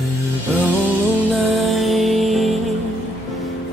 từ bao lâu nay,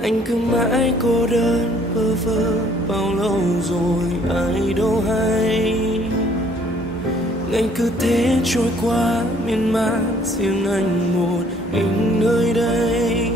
anh cứ mãi cô đơn, bơ vơ bao lâu rồi ai đâu hay. Ngày cứ thế trôi qua, miên man riêng anh một mình nơi đây.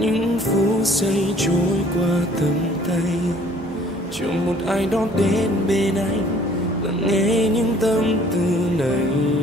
Những phút giây trôi qua tầm tay, chờ một ai đó đến bên anh, lắng nghe những tâm tư này.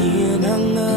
Là hàng nắng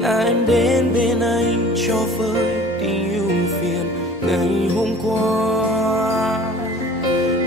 là em đến bên anh cho vơi đi ưu phiền ngày hôm qua.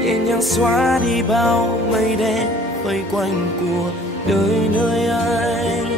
Nhẹ nhàng xóa đi bao mây đen vây quanh cuộc đời nơi anh.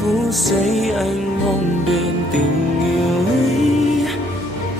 Phút giây anh mong đến tình yêu ấy.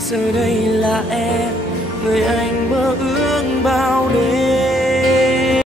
Giờ đây là em, người anh mơ ước.